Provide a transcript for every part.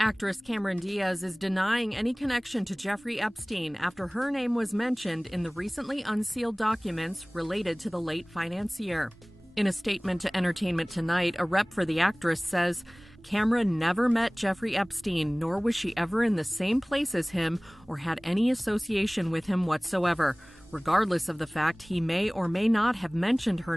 Actress Cameron Diaz is denying any connection to Jeffrey Epstein after her name was mentioned in the recently unsealed documents related to the late financier. In a statement to Entertainment Tonight, a rep for the actress says Cameron never met Jeffrey Epstein, nor was she ever in the same place as him or had any association with him whatsoever, regardless of the fact he may or may not have mentioned her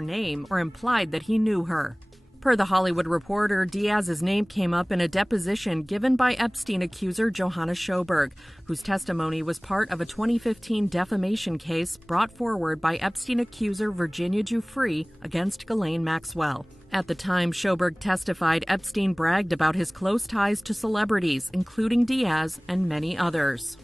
name or implied that he knew her. Per The Hollywood Reporter, Diaz's name came up in a deposition given by Epstein accuser Johanna Sjoberg, whose testimony was part of a 2015 defamation case brought forward by Epstein accuser Virginia Giuffre against Ghislaine Maxwell. At the time, Sjoberg testified Epstein bragged about his close ties to celebrities, including Diaz and many others.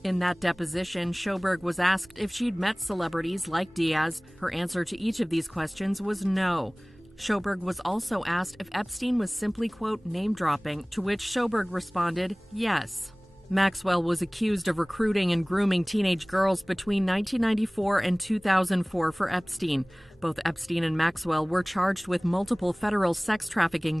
In that deposition, Sjoberg was asked if she'd met celebrities like Diaz. Her answer to each of these questions was no. Sjoberg was also asked if Epstein was simply, quote, name dropping, to which Sjoberg responded, yes. Maxwell was accused of recruiting and grooming teenage girls between 1994 and 2004 for Epstein. Both Epstein and Maxwell were charged with multiple federal sex trafficking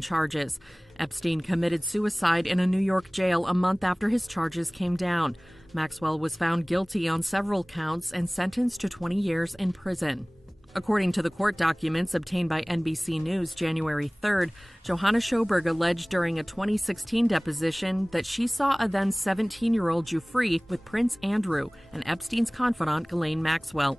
charges. Epstein committed suicide in a New York jail a month after his charges came down. Maxwell was found guilty on several counts and sentenced to 20 years in prison. According to the court documents obtained by NBC News January 3rd, Johanna Sjoberg alleged during a 2016 deposition that she saw a then 17 year old Giuffre with Prince Andrew and Epstein's confidant Ghislaine Maxwell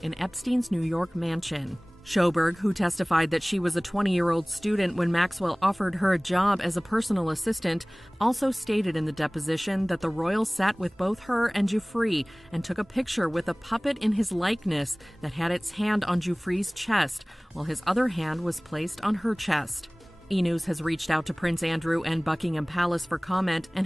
in Epstein's New York mansion. Sjoberg, who testified that she was a 20 year old student when Maxwell offered her a job as a personal assistant, also stated in the deposition that the royal sat with both her and Giuffre and took a picture with a puppet in his likeness that had its hand on Giuffre's chest, while his other hand was placed on her chest. E! News has reached out to Prince Andrew and Buckingham Palace for comment and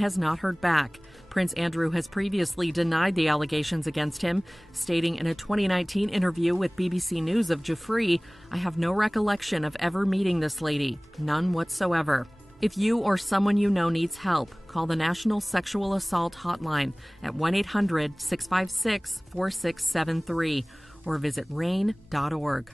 has not heard back. Prince Andrew has previously denied the allegations against him, stating in a 2019 interview with BBC News of Giuffre, I have no recollection of ever meeting this lady, none whatsoever. If you or someone you know needs help, call the National Sexual Assault Hotline at 1 800 656 4673 or visit RAINN.org.